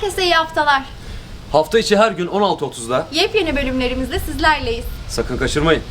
Herkese iyi haftalar. Hafta içi her gün 16.30'da Yepyeni bölümlerimizde sizlerleyiz. sakın kaçırmayın.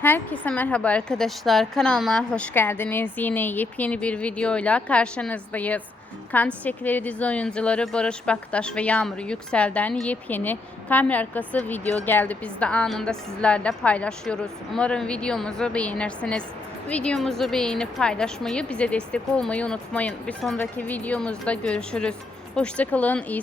Herkese merhaba arkadaşlar. Kanalıma hoş geldiniz. Yine yepyeni bir videoyla karşınızdayız. Kan Çiçekleri dizi oyuncuları Barış Baktaş ve Yağmur Yüksel'den yepyeni kamera arkası video geldi. Biz de anında sizlerle paylaşıyoruz. Umarım videomuzu beğenirsiniz. Videomuzu beğenip paylaşmayı, bize destek olmayı unutmayın. Bir sonraki videomuzda görüşürüz. Hoşçakalın, iyi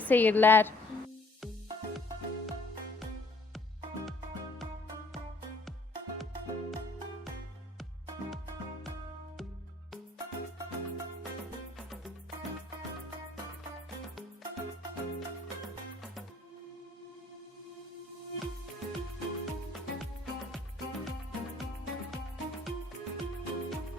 seyirler.